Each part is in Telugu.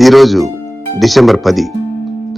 ఈరోజు డిసెంబర్ పది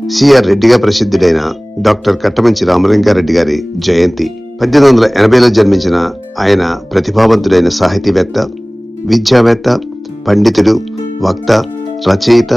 సిఆర్ రెడ్డిగా ప్రసిద్ధుడైన డాక్టర్ కట్టమంచి రామలింగారెడ్డి గారి జయంతి. పద్దెనిమిది వందల ఎనభైలో జన్మించిన ఆయన ప్రతిభావంతుడైన సాహితీవేత్త విద్యావేత్త పండితుడు వక్త రచయిత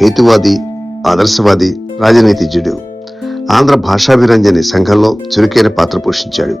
హేతువాది ఆదర్శవాది రాజనీతిజ్ఞుడు. ఆంధ్ర భాషాభిరంజని సంఘంలో చురుకైన పాత్ర పోషించాడు.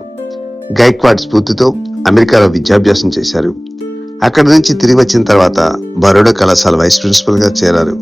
గైక్వాడ్ స్ఫూర్తితో అమెరికాలో విద్యాభ్యాసం చేశారు. అక్కడి నుంచి తిరిగి వచ్చిన తర్వాత బరోడా కళాశాల వైస్ ప్రిన్సిపల్గా చేరారు.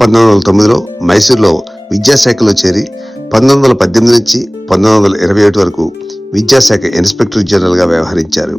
పంతొమ్మిది వందల తొమ్మిదిలో మైసూర్లో విద్యాశాఖలో చేరి పంతొమ్మిది వందల పద్దెనిమిది నుంచి పంతొమ్మిది వందల ఇరవై ఒకటి వరకు విద్యాశాఖ ఇన్స్పెక్టర్ జనరల్గా వ్యవహరించారు.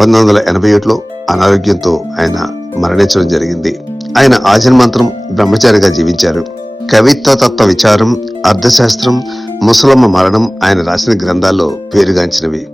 పంతొమ్మిది వందల ఎనభై ఒకటిలో అనారోగ్యంతో ఆయన మరణించడం జరిగింది. ఆయన ఆజన్మంత్రం బ్రహ్మచారిగా జీవించారు. కవిత్వ తత్వ విచారం అర్థశాస్త్రం ముసలమ్మ మరణం ఆయన రాసిన గ్రంథాల్లో పేరుగాంచినవి.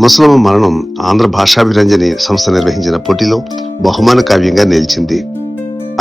ముసలమ్మ మరణం ఆంధ్ర భాషాభిరంజని సంస్థ నిర్వహించిన పోటీలో బహుమాన కావ్యంగా నిలిచింది.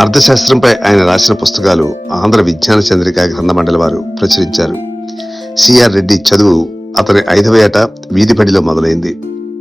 అర్థశాస్త్రంపై ఆయన రాసిన పుస్తకాలు ఆంధ్ర విజ్ఞాన చంద్రిక గ్రంథమండలి వారు ప్రచురించారు. సిఆర్ రెడ్డి చదువు అతని ఐదవ ఏట వీధిపడిలో మొదలైంది.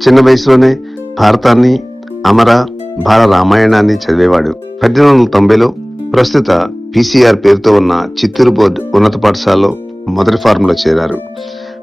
చిన్న వయసులోనే భారతాన్ని అమర భార రామాయణాన్ని చదివేవాడు. పద్దెనిమిది వందల తొంభైలో ప్రస్తుత పీసీఆర్ పేరుతో ఉన్న చిత్తూరు బోర్డు ఉన్నత పాఠశాలలో మొదటి ఫారంలో చేరారు.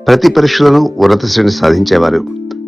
ప్రతి పరీక్షలను ఉన్నత శ్రేణి సాధించేవారు.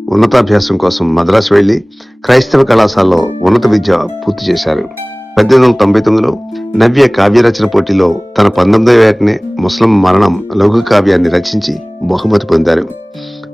ఉన్నతాభ్యాసం కోసం మద్రాసు వెళ్ళి క్రైస్తవ కళాశాలలో ఉన్నత విద్య పూర్తి చేశారు. పద్దెనిమిది వందల తొంభై తొమ్మిదిలో నవ్య కావ్యరచన పోటీలో తన పంతొమ్మిదవ ఏటనే ముస్లిం మరణం లఘు కావ్యాన్ని రచించి బహుమతి పొందారు.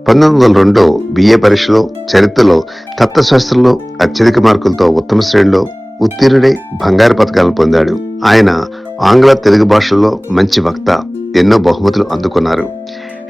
పంతొమ్మిది వందల రెండులో బిఏ పరీక్షలో చరిత్రలో తత్వశాస్త్రంలో అత్యధిక మార్కులతో ఉత్తమ శ్రేణిలో ఉత్తీర్ణుడై బంగారు పథకాలను పొందాడు. ఆయన ఆంగ్ల తెలుగు భాషల్లో మంచి వక్త ఎన్నో బహుమతులు అందుకున్నారు.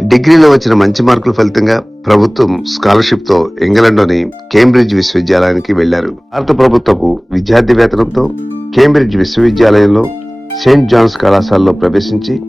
డిగ్రీలో వచ్చిన మంచి మార్కుల ఫలితంగా ప్రభుత్వం స్కాలర్షిప్తో ఇంగ్లాండ్లోని కేంబ్రిడ్జ్ విశ్వవిద్యాలయానికి వెళ్ళారు భారత ప్రభుత్వపు విద్యార్థి వేతనంతో కేంబ్రిడ్జ్ విశ్వవిద్యాలయంలో సెయింట్ జాన్స్ కళాశాలలో ప్రవేశించి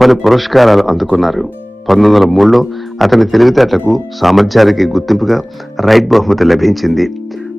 పలు పురస్కారాలు అందుకున్నారు. పంతొమ్మిది వందల మూడులో అతని తెలివితేటలకు సామర్థ్యానికి గుర్తింపుగా రైట్ బహుమతి లభించింది.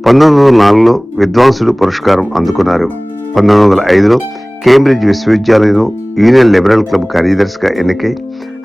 పంతొమ్మిది వందల నాలుగులో విద్వాంసుడు పురస్కారం అందుకున్నారు. పంతొమ్మిది వందల ఐదులో కేంబ్రిడ్జ్ విశ్వవిద్యాలయంలో యూనియన్ లిబరల్ క్లబ్ కార్యదర్శిగా ఎన్నికై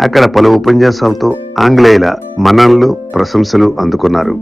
అక్కడ పలు ఉపన్యాసాలతో ఆంగ్లేయుల మన్ననలు ప్రశంసలు అందుకున్నారు.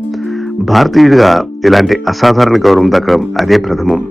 భారతీయుడిగా ఇలాంటి అసాధారణ గౌరవం దక్కడం అదే ప్రథమం.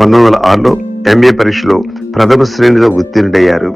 పంతొమ్మిది వందల ఆరులో ఎంఏ పరీక్షలో ప్రథమ శ్రేణిలో ఉత్తీర్ణుడయ్యారు.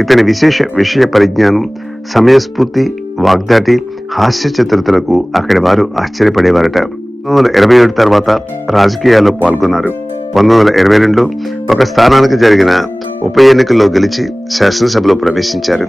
ఇతని విశేష విషయ పరిజ్ఞానం సమయస్ఫూర్తి వాగ్దాటి హాస్య చిత్రతలకు అక్కడి వారు ఆశ్చర్యపడేవారట. పంతొమ్మిది వందల ఇరవై ఏడు తర్వాత రాజకీయాల్లో పాల్గొన్నారు. పంతొమ్మిది వందల ఇరవై రెండు ఒక స్థానానికి జరిగిన ఉప ఎన్నికల్లో గెలిచి శాసనసభలో ప్రవేశించారు.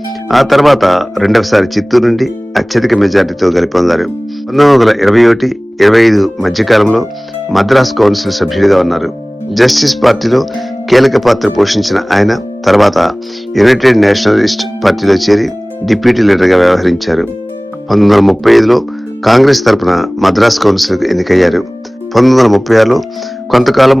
ఆ తర్వాత రెండవసారి చిత్తూరు నుండి అత్యధిక మెజార్టీతో గెలుపొందారు. పంతొమ్మిది వందల ఇరవై ఒకటి ఇరవై ఐదు మధ్యకాలంలో మద్రాస్ కౌన్సిల్ సభ్యుడిగా ఉన్నారు. జస్టిస్ పార్టీలో కీలక పాత్ర పోషించిన ఆయన తర్వాత యునైటెడ్ నేషనలిస్ట్ పార్టీలో చేరి డిప్యూటీ లీడర్గా వ్యవహరించారు. పంతొమ్మిది వందల ముప్పై ఐదులో కాంగ్రెస్ తరపున మద్రాస్ కౌన్సిల్ ఎన్నికయ్యారు. పంతొమ్మిది వందల ముప్పై ఆరులో కొంతకాలం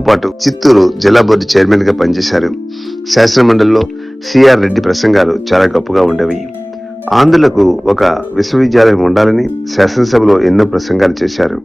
పాటు చిత్తూరు జిల్లా బోర్డు చైర్మన్గా పనిచేశారు. శాసన మండలిలో సిఆర్ రెడ్డి ప్రసంగాలు చాలా గొప్పగా ఉండేవి. ఆంధ్రులకు ఒక విశ్వవిద్యాలయం ఉండాలని శాసనసభలో ఎన్నో ప్రసంగాలు చేశారు.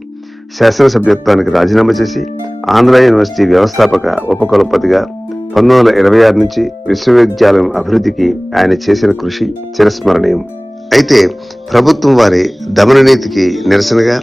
శాసనసభ్యత్వానికి రాజీనామా చేసి ఆంధ్ర యూనివర్సిటీ వ్యవస్థాపక ఉపకులపతిగా పంతొమ్మిది వందల ఇరవై ఆరు నుంచి విశ్వవిద్యాలయం అభివృద్ధికి ఆయన చేసిన కృషి చిరస్మరణీయం. అయితే ప్రభుత్వం వారి దమన నీతికి నిరసనగా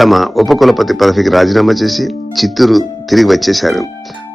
తమ ఉపకులపతి పదవికి రాజీనామా చేసి చిత్తూరు తిరిగి వచ్చేశారు.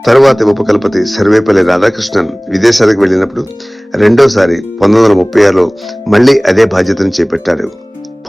తరువాత ఉపకులపతి సర్వేపల్లి రాధాకృష్ణన్ విదేశాలకు వెళ్ళినప్పుడు రెండోసారి పంతొమ్మిది వందల ముప్పై ఆరులో మళ్ళీ అదే బాధ్యతను చేపట్టారు.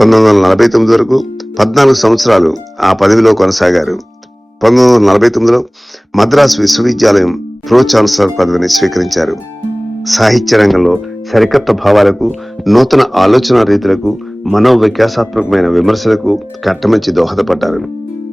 పంతొమ్మిది వందల నలభై తొమ్మిది వరకు పద్నాలుగు సంవత్సరాలు ఆ పదవిలో కొనసాగారు. పంతొమ్మిది వందల నలభై తొమ్మిదిలో మద్రాసు విశ్వవిద్యాలయం ప్రో ఛాన్సలర్ పదవిని స్వీకరించారు. సాహిత్య రంగంలో సరికొత్త భావాలకు నూతన ఆలోచన రీతులకు మనోవికాసాత్మకమైన విమర్శలకు కట్టమంచి దోహదపడ్డారు.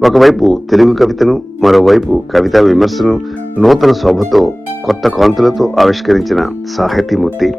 ఒకవైపు తెలుగు కవితను మరోవైపు కవితా విమర్శను నూతన శోభతో కొత్త కాంతులతో ఆవిష్కరించిన సాహితీమూర్తి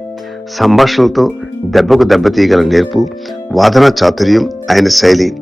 సంభాషణలతో దెబ్బకు దెబ్బతీయగల నేర్పు వాదన చాతుర్యం ఆయన శైలి.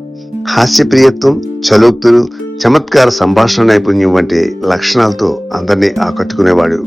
హాస్యప్రియత్వం చలోక్తులు చమత్కార సంభాషణ నైపుణ్యం వంటి లక్షణాలతో అందరినీ ఆకట్టుకునేవాడు.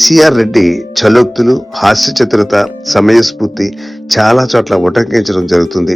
సిఆర్ రెడ్డి చలోక్తులు హాస్య చతురత సమయస్ఫూర్తి చాలా చోట్ల ఉటంకించడం జరుగుతుంది.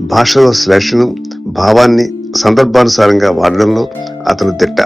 భాషలో శ్లేషను భావాన్ని సందర్భానుసారంగా వాడడంలో అతను దిట్ట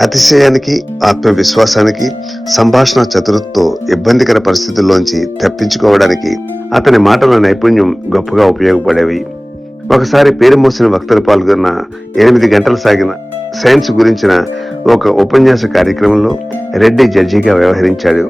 అతిశయానికి ఆత్మవిశ్వాసానికి సంభాషణ చతురతతో ఇబ్బందికర పరిస్థితుల్లోంచి తప్పించుకోవడానికి అతని మాటల నైపుణ్యం గొప్పగా ఉపయోగపడేవి. ఒకసారి పేరు మోసిన వక్తలు పాల్గొన్న ఎనిమిది గంటలు సాగిన సైన్స్ గురించిన ఒక ఉపన్యాస కార్యక్రమంలో రెడ్డి జడ్జిగా వ్యవహరించాడు.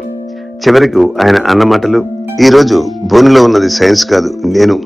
చివరకు ఆయన అన్నమాటలు ఈరోజు బోనులో ఉన్నది సైన్స్ కాదు నేను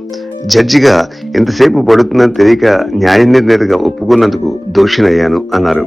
జడ్జిగా ఎంతసేపు పడుతుందని తెలియక న్యాయ నిర్ణేతగా ఒప్పుకున్నందుకు దోషినయ్యాను అన్నారు.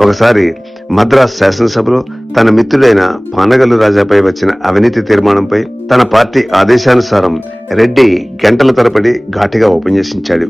ఒకసారి మద్రాస్ శాసనసభలో తన మిత్రుడైన పానగల్లు రాజాపై వచ్చిన అవినీతి తీర్మానంపై తన పార్టీ ఆదేశానుసారం రెడ్డి గంటల తరబడి ఘాటిగా ఉపన్యసించాడు.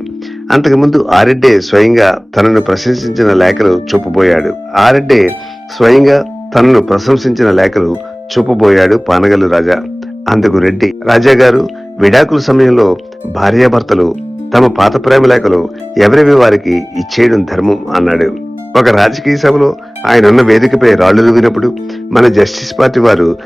అంతకుముందు ఆరెడ్డే స్వయంగా తనను ప్రశంసించిన లేఖలు చూపబోయాడు. ఆరెడ్డే స్వయంగా తనను ప్రశంసించిన లేఖలు చూపబోయాడు పానగల్లు రాజా. అందుకు రెడ్డి రాజా గారు విడాకుల సమయంలో భార్యాభర్తలు తమ పాత ప్రేమ లేఖలు ఎవరివి వారికి ఇచ్చేయడం ధర్మం అన్నాడు. ఒక రాజకీయ సభలో ఆయన ఉన్న వేదికపై రాళ్ళు వినప్పుడు మన జస్టిస్ పార్టీ వారు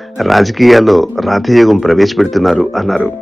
రాజకీయాల్లో రాతయుగం ప్రవేశపెడుతున్నారు అన్నారు.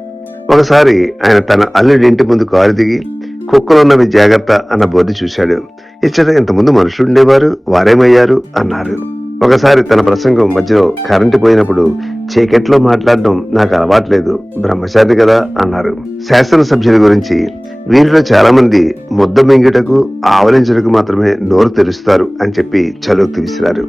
ఒకసారి ఆయన తన అల్లుడి ఇంటి ముందు కారు దిగి కుక్కలున్నవి జాగ్రత్త అన్న బోర్డు చూశాడు. ఇచ్చట ఇంతకుముందు మనుషులు ఉండేవారు వారేమయ్యారు అన్నారు. ఒకసారి తన ప్రసంగం మధ్యలో కరెంటు పోయినప్పుడు చీకట్లో మాట్లాడడం నాకు అలవాట్లేదు బ్రహ్మచారి కదా అన్నారు. శాసనసభ్యుల గురించి వీరిలో చాలా మంది ముద్ద మింగుటకు ఆవలించుటకు మాత్రమే నోరు తెరుస్తారు అని చెప్పి చలుక్తి విసిరారు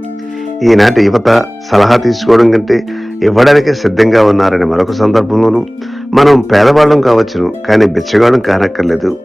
ఈనాటి యువత సలహా తీసుకోవడం కంటే ఇవ్వడానికే సిద్ధంగా ఉన్నారని మరొక సందర్భంలోనూ మనం పేదవాళ్ళం కావచ్చును కానీ బిచ్చగాళ్ళం కానక్కర్లేదు.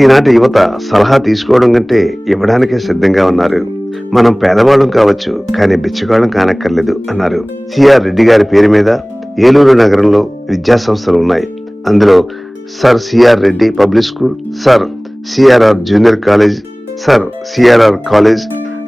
ఈనాటి యువత సలహా తీసుకోవడం కంటే ఇవ్వడానికే సిద్ధంగా ఉన్నారు. మనం పేదవాళ్ళం కావచ్చు కానీ బిచ్చగాళ్ళం కానక్కర్లేదు అన్నారు. సిఆర్ రెడ్డి గారి పేరు మీద ఏలూరు నగరంలో విద్యా సంస్థలు ఉన్నాయి. అందులో sir CR Reddy public school sir CRR junior college sir CRR college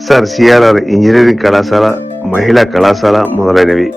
sir CRR engineering కళాశాల మహిళా కళాశాల మొదలైనవి.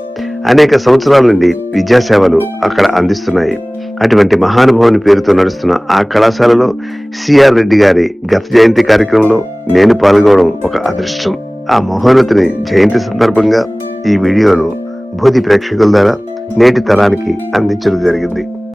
అనేక సంవత్సరాల నుండి విద్యాసేవలు అక్కడ అందిస్తున్నాయి. అటువంటి మహానుభావుని పేరుతో నడుస్తున్న ఆ కళాశాలలో సిఆర్ రెడ్డి గారి గత జయంతి కార్యక్రమంలో నేను పాల్గొనడం ఒక అదృష్టం. ఆ మహోన్నతిని జయంతి సందర్భంగా ఈ వీడియోను బోధి ప్రేక్షకుల ద్వారా నేటి తరానికి అందించడం జరిగింది.